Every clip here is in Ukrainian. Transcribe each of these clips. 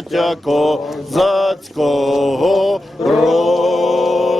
браття козацького роду.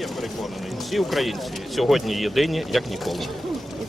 Я переконаний, всі українці сьогодні єдині, як ніколи.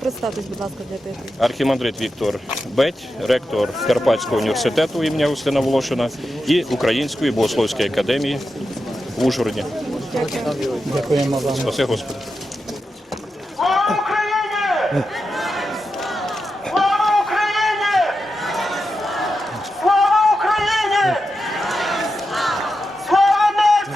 Представтесь, будь ласка, для тих. Архімандрит Віктор Беть, ректор Карпатського університету імені Устина Волошина і Української богословської академії в Ужгороді. Дякуємо вам. Спаси Господи.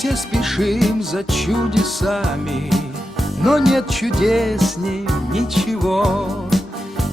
Все спешим за чудесами, но нет чудесней ничего,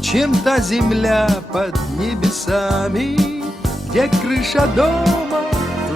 чем та земля под небесами, где крыша дома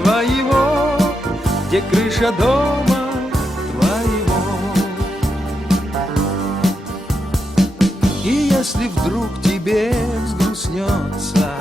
твоего, где крыша дома твоего. И если вдруг тебе взгрустнется,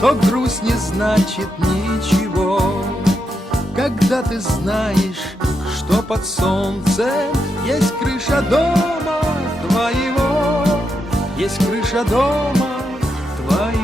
то грусть не значит ничего. Когда ты знаешь, что под солнцем есть крыша дома твоего, есть крыша дома твоего.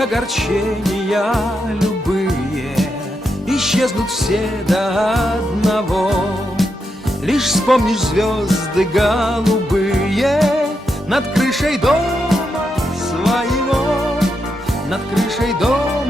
Огорчения любые Исчезнут все до одного Лишь вспомнишь звезды голубые Над крышей дома своего Над крышей дома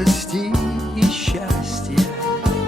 Радости и счастья,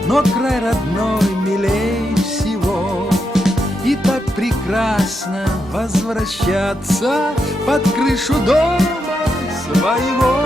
но край родной милей всего. И так прекрасно возвращаться под крышу дома своего,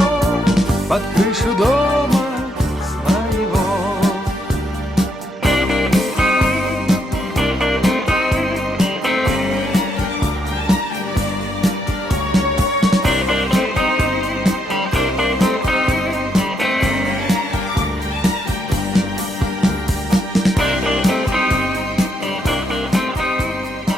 под крышу дома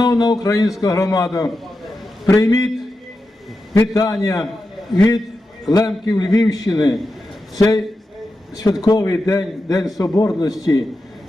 Шановна українська громада, прийміть вітання від лемків Львівщини. Цей святковий день, День Соборності,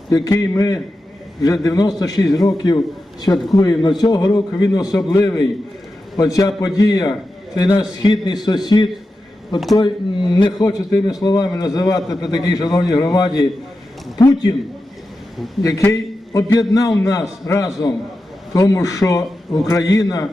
який ми вже 96 років святкуємо. Но цього року він особливий. Оця подія, цей наш східний сусід. От той не хочу тими словами називати при такій шановній громаді. Путін який об'єднав нас разом, тому що Україна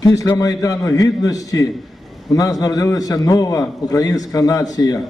після Майдану Гідності у нас народилася нова українська нація.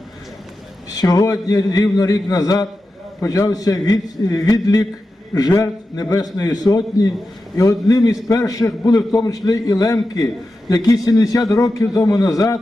Сьогодні, рівно рік назад, почався від, відлік жертв Небесної Сотні, і одним із перших були в тому числі і лемки, які 70 років тому назад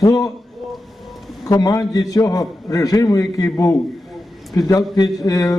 по команді цього режиму, який був,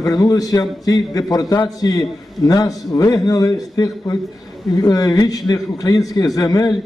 вернулися в тій депортації, нас вигнали з тих е, вічних українських земель.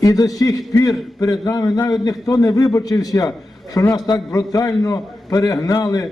І до сих пір перед нами навіть ніхто не вибачився, що нас так брутально перегнали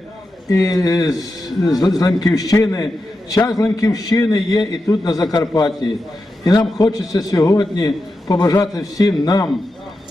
з, з Лемківщини. Час Лемківщини є і тут на Закарпатті. І нам хочеться сьогодні побажати всім нам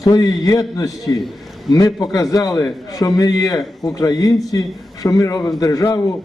тої єдності. Ми показали, що ми є українці, що ми робимо державу.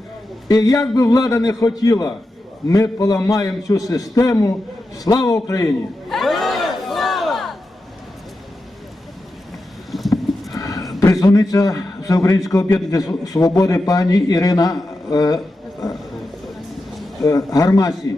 І як би влада не хотіла, ми поламаємо цю систему. Слава Україні! Представниця Всеукраїнського об'єднання Свободи пані Ірина е, е, е, Гармасі.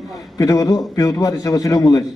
Підготуватися Василю Мулець.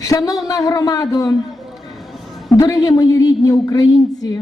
Шановна громадо, дорогі мої рідні українці,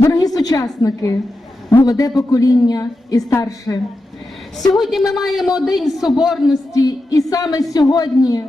дорогі сучасники, молоде покоління і старше. Сьогодні ми маємо День Соборності, і саме сьогодні,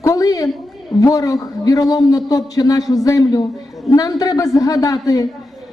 коли ворог віроломно топче нашу землю, нам треба згадати,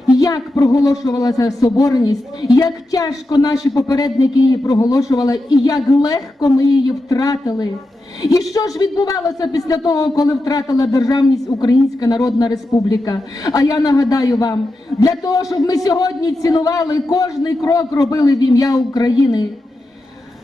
як проголошувалася соборність, як тяжко наші попередники її проголошували, і як легко ми її втратили. І що ж відбувалося після того, коли втратила державність Українська Народна Республіка? А я нагадаю вам, для того, щоб ми сьогодні цінували кожний крок робили в ім'я України.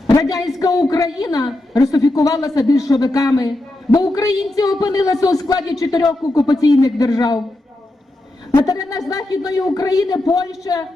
Радянська Україна русифікувалася більшовиками, бо українці опинилися у складі чотирьох окупаційних держав. На теренах Західної України Польща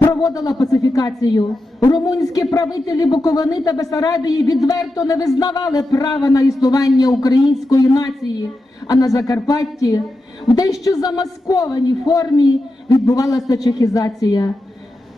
проводила пацифікацію. Румунські правителі Буковини та Бесарабії відверто не визнавали права на існування української нації. А на Закарпатті в дещо замаскованій формі відбувалася чехізація.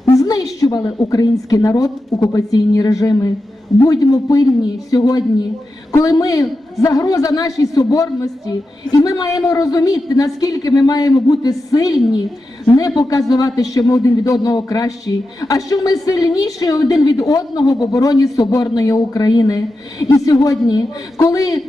Знищували український народ окупаційні режими. Будьмо пильні сьогодні, коли ми загроза нашій соборності, і ми маємо розуміти, наскільки ми маємо бути сильні, не показувати, що ми один від одного кращі, а що ми сильніші один від одного в обороні соборної України. І сьогодні, коли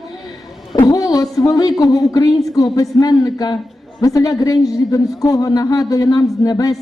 голос великого українського письменника Василя Гренжі Донського нагадує нам з небес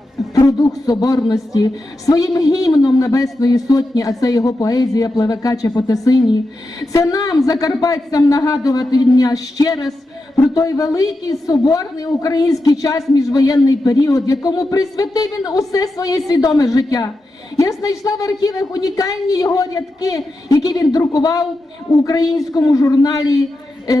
про дух соборності своїм гімном Небесної Сотні, а це його поезія Плевека чи Потесині. Це нам, закарпатцям, нагадувати ще раз про той великий соборний український час міжвоєнний період, якому присвятив він усе своє свідоме життя. Я знайшла в архівах унікальні його рядки, які він друкував у українському журналі е,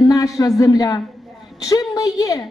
Наша земля. Чим ми є?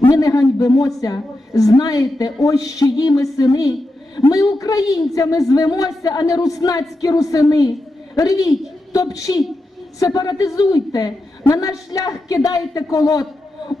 Ми не ганьбимося. Знаєте, ось чиї ми сини. Ми українцями звемося, а не руснацькі русини. Рвіть, топчіть, сепаратизуйте, на наш шлях кидайте колод,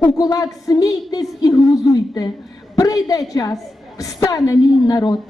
у кулак смійтесь і глузуйте. Прийде час, встане мій народ.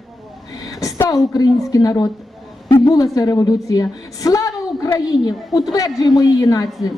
Встав український народ. Відбулася революція. Слава Україні! Утверджуємо її націю.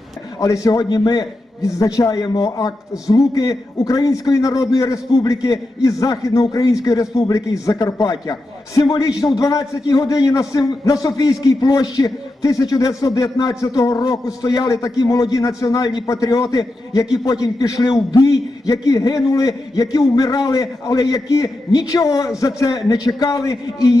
Але сьогодні ми відзначаємо акт злуки Української Народної Республіки із Західноукраїнської Республіки із Закарпаття. Символічно в 12-й годині на, Сим... на Софійській площі 1919 року стояли такі молоді національні патріоти, які потім пішли в бій, які гинули, які вмирали, але які нічого за це не чекали і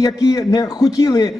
які не хотіли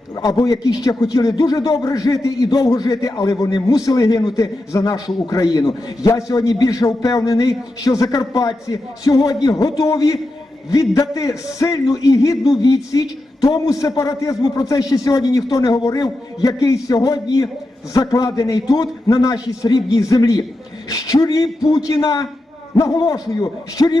або які ще хотіли дуже добре жити і довго жити, але вони мусили гинути за нашу Україну. Я сьогодні більше впевнений, що закарпатці сьогодні готові віддати сильну і гідну відсіч тому сепаратизму, про це ще сьогодні ніхто не говорив, який сьогодні закладений тут, на нашій срібній землі. Щурі Путіна, наголошую, щурі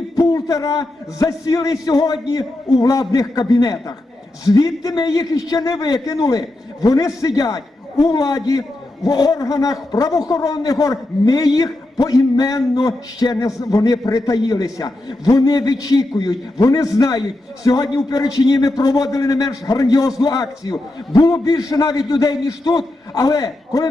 Пултера засіли сьогодні у владних кабінетах. Звідти ми їх іще не викинули. Вони сидять у владі, в органах правоохоронних органів. Ми їх поіменно ще не вони притаїлися. Вони вичікують, вони знають. Сьогодні у Перечині ми проводили не менш грандіозну акцію. Було більше навіть людей, ніж тут. Але коли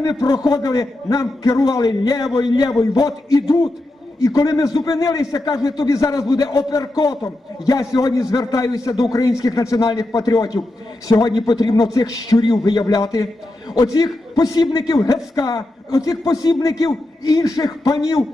ми проходили, нам керували лєво, і от ідуть. І коли ми зупинилися, кажуть, тобі зараз буде оперкотом. Я сьогодні звертаюся до українських національних патріотів. Сьогодні потрібно цих щурів виявляти, оцих посібників ГЕСКА, оцих посібників інших панів.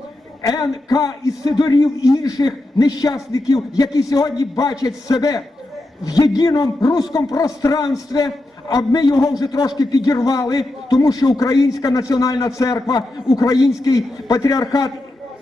НК і Сидорів інших нещасників, які сьогодні бачать себе в єдиному руському пространстві, а ми його вже трошки підірвали, тому що Українська національна церква, український патріархат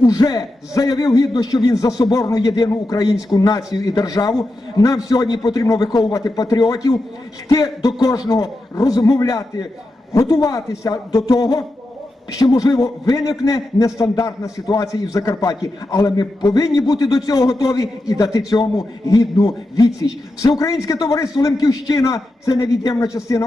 уже заявив гідно, що він за соборну єдину українську націю і державу. Нам сьогодні потрібно виховувати патріотів, йти до кожного, розмовляти, готуватися до того. Що можливо виникне нестандартна ситуація і в Закарпатті, але ми повинні бути до цього готові і дати цьому гідну відсіч. Всеукраїнське товариство Лемківщина це невід'ємна частина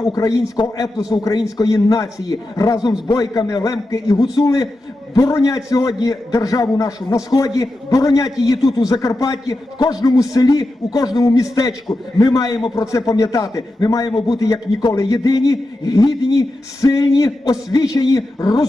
українського етносу, української нації. Разом з бойками Лемки і Гуцули боронять сьогодні державу нашу на сході, боронять її тут у Закарпатті, в кожному селі, у кожному містечку. Ми маємо про це пам'ятати. Ми маємо бути як ніколи єдині, гідні, сильні, освічені, розумні,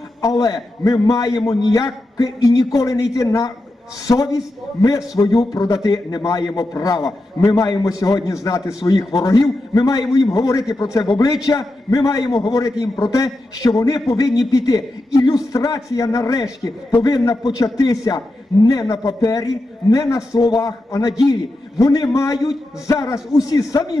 але ми маємо ніяк і ніколи не йти на совість. Ми свою продати не маємо права. Ми маємо сьогодні знати своїх ворогів. Ми маємо їм говорити про це в обличчя. Ми маємо говорити їм про те, що вони повинні піти. Ілюстрація нарешті повинна початися не на папері, не на словах, а на ділі. Вони мають зараз усі самі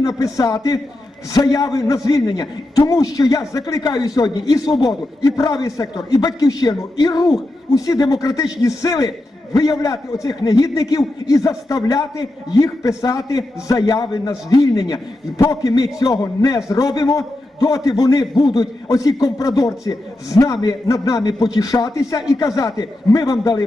написати заяви на звільнення. Тому що я закликаю сьогодні і свободу, і правий сектор, і батьківщину, і рух, усі демократичні сили виявляти оцих негідників і заставляти їх писати заяви на звільнення. І поки ми цього не зробимо, доти вони будуть, оці компрадорці, з нами над нами потішатися і казати: ми вам дали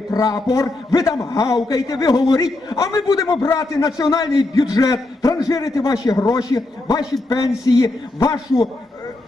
прапор, ви там гавкаєте, ви говоріть, а ми будемо брати національний бюджет, транжирити ваші гроші, ваші пенсії, вашу.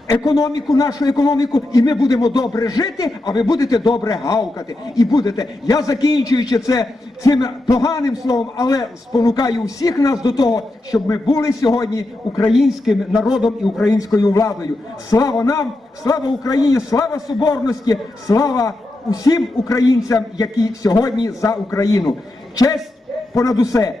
Економіку, нашу економіку, і ми будемо добре жити, а ви будете добре гавкати. І будете. Я закінчуючи це цим поганим словом, але спонукаю всіх нас до того, щоб ми були сьогодні українським народом і українською владою. Слава нам, слава Україні, слава соборності, слава усім українцям, які сьогодні за Україну. Честь понад усе.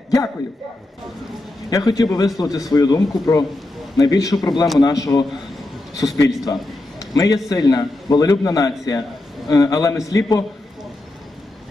Дякую. Я хотів би висловити свою думку про найбільшу проблему нашого суспільства. Ми є сильна, волелюбна нація, е, але ми сліпо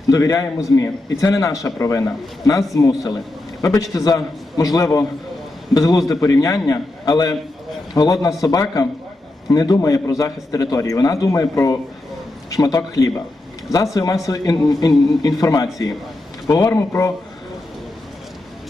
довіряємо ЗМІ. І це не наша провина. Нас змусили. Вибачте за, можливо, безглузде порівняння, але голодна собака не думає про захист території, вона думає про шматок хліба. Засоби масової ін- ін- інформації. Поговоримо про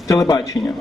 телебачення.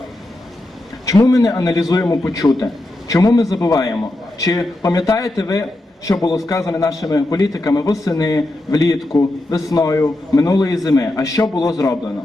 Чому ми не аналізуємо почуте? Чому ми забуваємо? Чи пам'ятаєте ви, що було сказано нашими політиками восени, влітку, весною, минулої зими? А що було зроблено?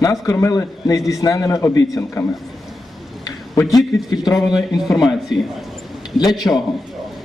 Нас кормили нездійсненними обіцянками. Потік відфільтрованої інформації. Для чого?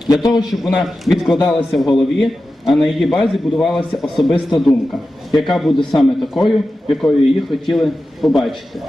Для того, щоб вона відкладалася в голові, а на її базі будувалася особиста думка, яка буде саме такою, якою її хотіли побачити.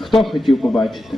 Хто хотів побачити?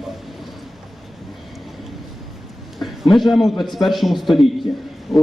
Ми живемо в 21 столітті. У,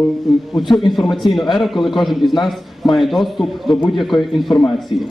у цю інформаційну еру, коли кожен із нас має доступ до будь-якої інформації.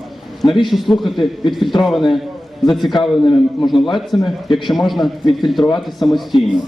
Навіщо слухати відфільтроване зацікавленими можновладцями, якщо можна відфільтрувати самостійно?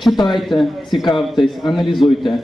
Читайте, цікавтесь, аналізуйте.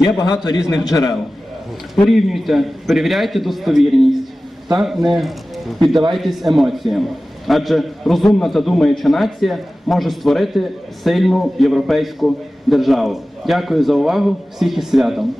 Є багато різних джерел. Порівнюйте, перевіряйте достовірність та не піддавайтесь емоціям. Адже розумна та думаюча нація може створити сильну європейську державу. Дякую за увагу. Всіх із святом.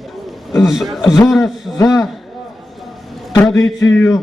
Зараз за традицією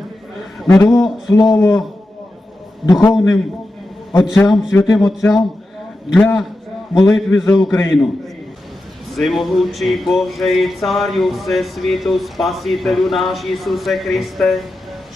надамо слово духовним отцям, святим отцям для молитви за Україну. Всемогучий Боже і Царю Всесвіту, Спасителю наш Ісусе Христе,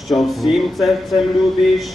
що всім серцем любиш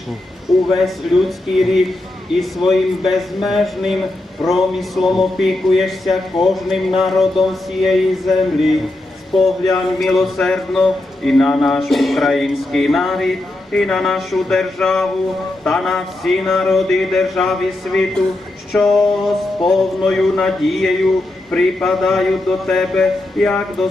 увесь людський рід і своїм безмежним промислом опікуєшся кожним народом всієї землі. Споглянь милосердно і на наш український нарід, і на нашу державу, та на всі народи держави світу, що з повною надією припадають до тебе, як до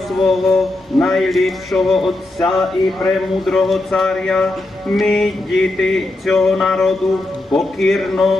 свого найліпшого Отця і премудрого Царя. Ми, діти цього народу, покірно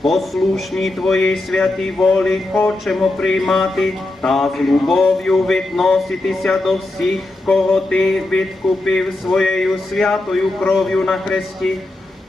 Послушні Твоїй святій волі хочемо приймати та з любов'ю відноситися до всіх, кого Ти відкупив своєю святою кров'ю на хресті.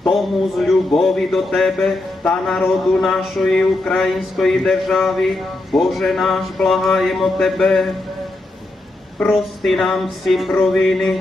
Тому з любові до Тебе та народу нашої української держави, Боже наш, благаємо Тебе. Прости нам всі провини,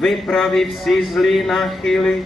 виправи всі злі нахили,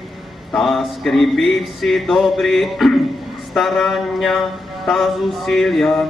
та скріпи всі добрі старання та зусилля.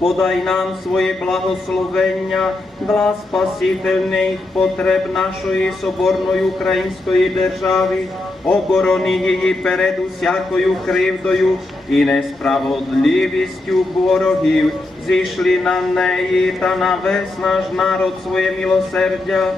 Подай нам своє благословення для спасительних потреб нашої соборної української держави, оборони її перед усякою кривдою і несправедливістю ворогів, зійшли на неї та на весь наш народ своє милосердя.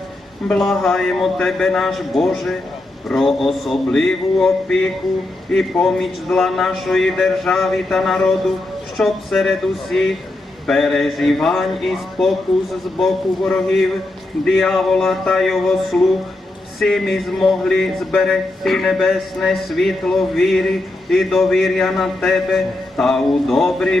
Благаємо Тебе, наш Боже, про особливу опіку і поміч для нашої держави та народу, щоб серед усіх переживань і спокус з боку ворогів, диявола та його слуг, всі ми змогли зберегти небесне світло віри і довір'я на Тебе та у добрі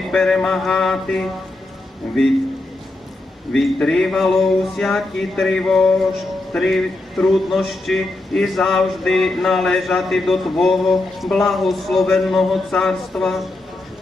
перемагати. Від Витривало усякі тривож, три, труднощі і завжди належати до Твого благословенного царства,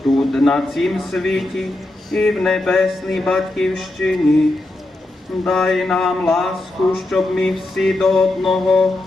тут на цім світі і в небесній батьківщині. Дай нам ласку, щоб ми всі до одного,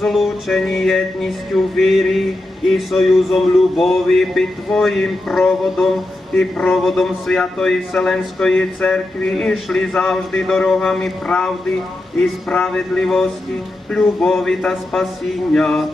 злучені єдністю віри і союзом любові під Твоїм проводом і проводом Святої Вселенської Церкви ішли завжди дорогами правди і справедливості, любові та спасіння.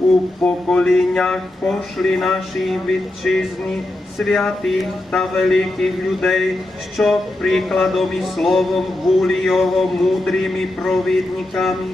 У поколіннях пошли наші вітчизні, святих та великих людей, що прикладом і словом були його мудрими провідниками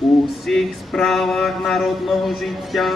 у всіх справах народного життя.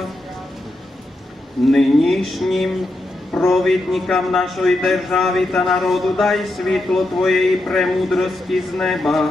Нинішнім провідникам нашої держави та народу дай світло Твоєї премудрості з неба,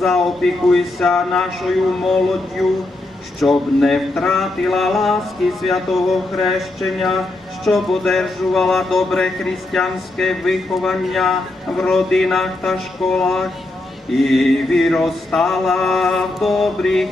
заопікуйся нашою молоддю, щоб не втратила ласки святого хрещення, щоб одержувала добре християнське виховання в родинах та школах і виростала в добрих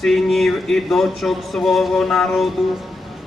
синів і дочок свого народу.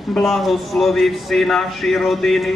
Благослови всі наші родини,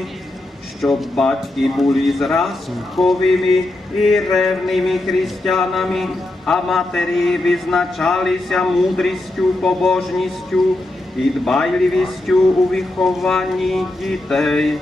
щоб батьки були зразковими і ревними християнами, а матері визначалися мудрістю, побожністю і дбайливістю у вихованні дітей.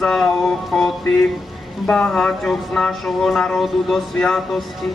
Заохотив багатьох з нашого народу до святості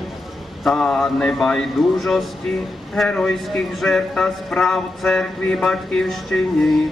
та небайдужості геройських жертв та справ церкві батьківщині.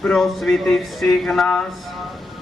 Просвіти всіх нас,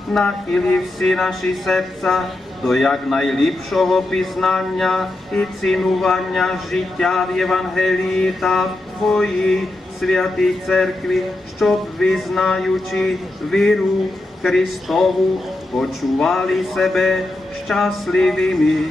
нахили всі наші серця до якнайліпшого пізнання і цінування життя в Євангелії та в Твоїй святій церкві, щоб визнаючи віру Христову, почували себе щасливими,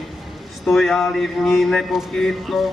стояли в ній непохитно,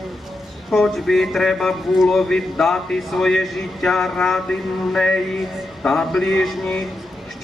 хоч би треба було віддати своє життя ради неї та ближніх,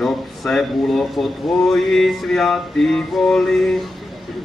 щоб все було по Твоїй святій волі.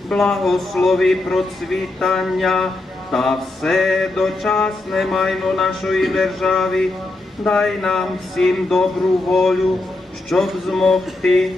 Благослови процвітання та все дочасне майно нашої держави, дай нам всім добру волю, щоб змогти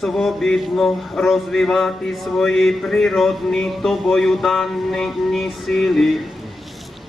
свобідно розвивати свої природні тобою дані сили.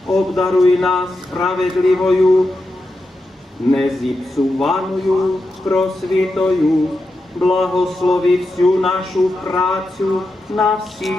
Обдаруй нас справедливою, незіпсуваною просвітою, благослови всю нашу працю на всіх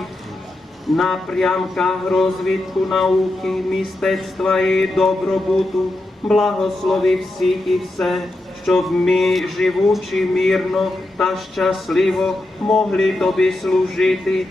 напрямках розвитку науки, мистецтва і добробуту, благослови всіх і все, щоб ми, живучи мирно та щасливо, могли тобі служити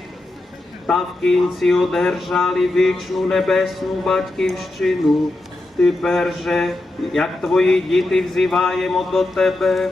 та в кінці одержали вічну небесну батьківщину. Тепер же, як твої діти, взиваємо до тебе.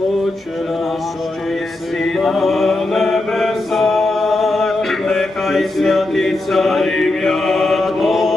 Отче наш, що єси на небесах, нехай святиться ім'я Твоє,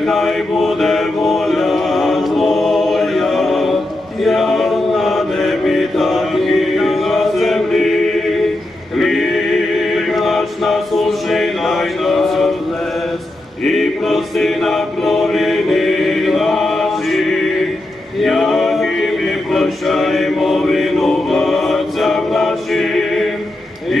і прости нам провини наші, як і ми прощаємо винуватцям нашим, і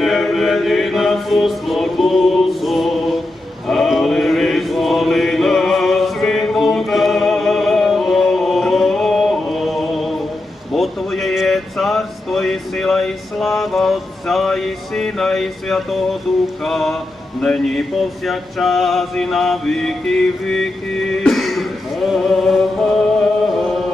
не введи нас у спокусу, але визволи нас від лукавого. Бо Твоє є царство і сила, і слава Отця і Сина, і Святого Духа, нині повсякчас і на віки віки.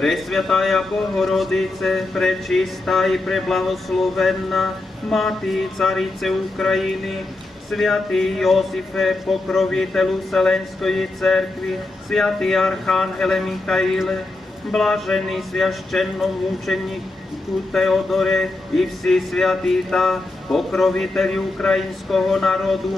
Пресвятая Богородице, пречиста і преблагословенна, Мати і Царице України, святий Йосифе, покровителю Вселенської церкви, святий Архангеле Михаїле, блажений священномученику Теодоре і всі святі та покровителі українського народу,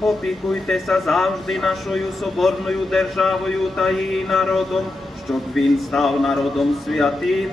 опікуйтеся завжди нашою соборною державою та її народом, щоб він став народом святим,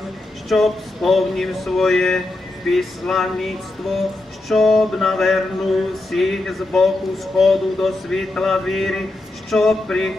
щоб сповнив своє післанництво, щоб навернув всіх з боку сходу до світла віри, щоб при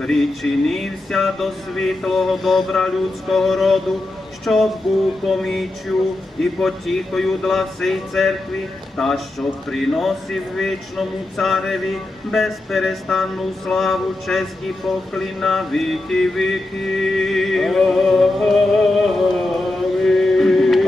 причинився до світлого добра людського роду, щоб був поміччю і потіхою для всій церкви, та щоб приносив вічному цареві безперестанну славу, честь і поклін віки віки.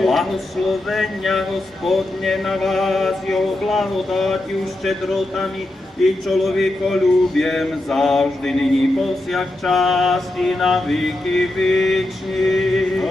Благословення Господнє на вас, Його благодаттю, щедротами і чоловіколюб'єм завжди, нині повсякчас і на віки вічні.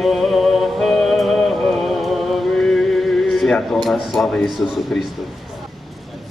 Свято нас, слава Ісусу Христу!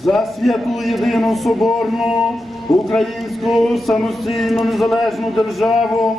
за святу єдину соборну українську самостійну незалежну державу.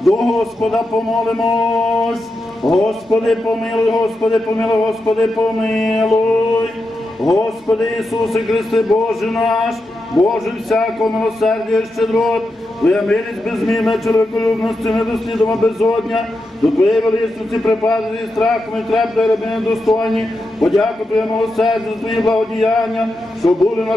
До Господа помолимось. Господи, помилуй, Господи, помилуй, Господи, помилуй. Господи Ісусе Христе, Боже наш, Боже всякого милосердя і щедрот, Твоя милість безмірна, чоловіколюбності, недослідома безодня, до Твоєї величності припади і страхом і треплої рабини достойні, подяку Твоє милосердя за Твої благодіяння, що були на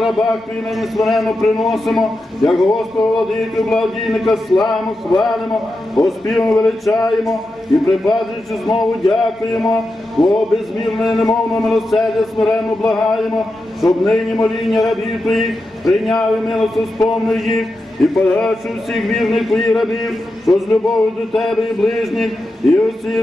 рабах Твої нині смиренно приносимо, як Господа владику, благодійника, славу, хвалимо, оспівимо, величаємо. І припадаючи знову дякуємо, бо безмірне немовно милосердя смиренно благаємо, щоб нині моління рабів Твоїх прийняв і милостю сповнив їх, і подачу всіх вірних твоїх рабів, що з любов'ю до тебе і ближніх, і усі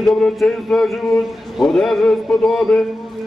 доброчинства живуть, одержує сподоби,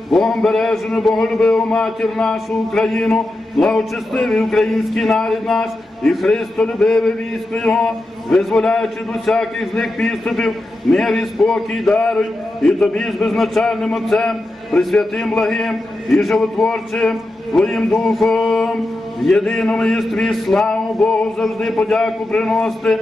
Богом бережену, боголюбиву матір нашу Україну, благочестивий український нарід наш і Христолюбиве військо Його, визволяючи до всяких злих підступів, мир і спокій даруй, і тобі з безначальним Отцем, присвятим благим і животворчим Твоїм Духом, єдиному єстві славу Богу завжди подяку приносити,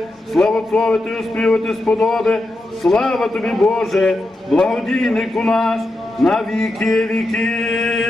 славословити і оспівати сподоби. Слава тобі, Боже, благодійнику наш на віки віків.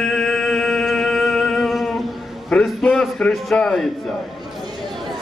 Христос хрещається.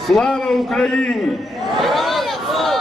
Слава Україні!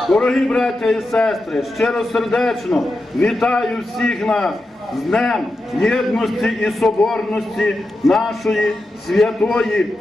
Дорогі браття і сестри, щиросердечно вітаю всіх нас з Днем єдності і соборності нашої святої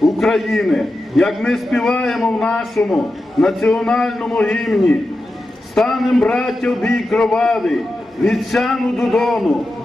України. Як ми співаємо в нашому національному гімні, станем браття бій кровавий, від сяну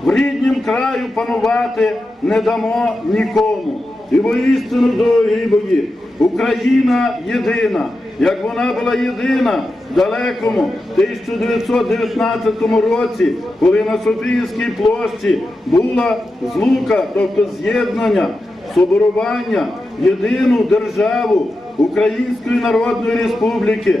в ріднім краю панувати не дамо нікому. І воістину, дорогі бої, Україна єдина, як вона була єдина в далекому 1919 році, коли на Софіївській площі була злука, тобто з'єднання, соборування єдину державу Української Народної Республіки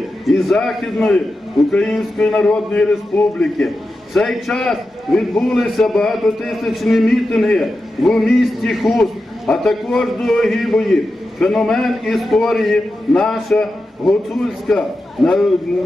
і Західної Української Народної Республіки. В цей час відбулися багатотисячні мітинги в місті Хуст, а також дорогі бої. Феномен історії наша Гуцульська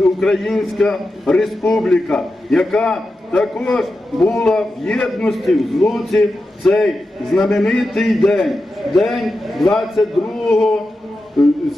Українська Республіка, яка також була в єдності в злуці цей знаменитий день, день 22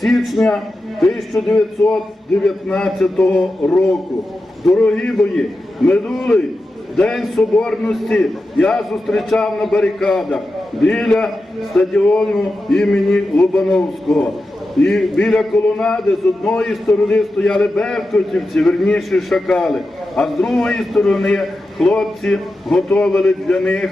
січня 1919 року. Дорогі мої, минулий День Соборності я зустрічав на барикадах біля стадіону імені Лобановського. І біля колонади з одної сторони стояли беркутівці, верніше шакали, а з другої сторони хлопці готували для них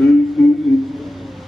е, е,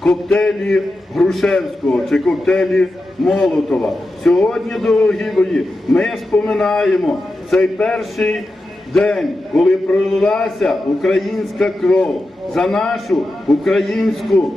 коктейлі Грушевського чи коктейлі Молотова. Сьогодні, дорогі мої, ми споминаємо цей перший день, коли пролилася українська кров за нашу українську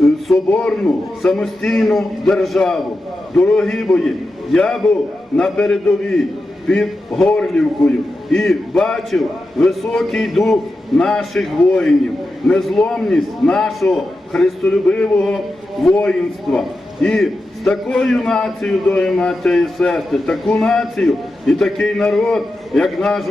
е, соборну самостійну державу. Дорогі мої, я був на передовій під Горлівкою і бачив високий дух наших воїнів, незломність нашого христолюбивого воїнства. І такою нацією, дорогі маття і сестри, таку націю і такий народ, як наш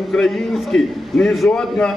український, ні жодна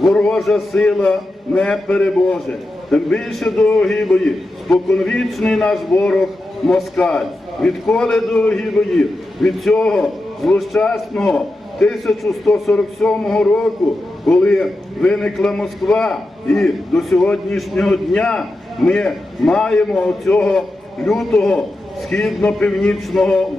ворожа сила не переможе. Тим більше, дорогі мої, споконвічний наш ворог москаль. Відколи, дорогі мої, від цього злощасного 1147 року, коли виникла Москва, і до сьогоднішнього дня ми маємо оцього лютого східно-північного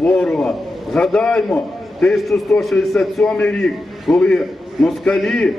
ворога. Згадаймо 1167 рік, коли москалі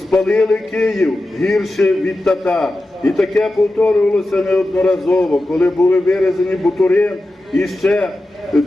спалили Київ гірше від татар. І таке повторювалося неодноразово, коли були вирізані Бутурин і ще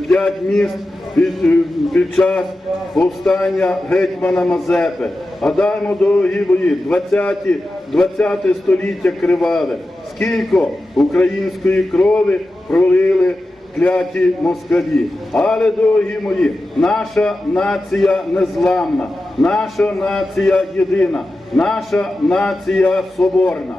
п'ять міст під, е, під час повстання гетьмана Мазепи. Гадаємо, дорогі мої, 20, 20 століття криваве. Скільки української крові пролили кляті москалі. Але, дорогі мої, наша нація незламна, наша нація єдина, наша нація соборна.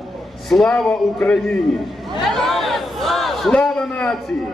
Слава Україні! Слава нації!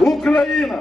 Україна!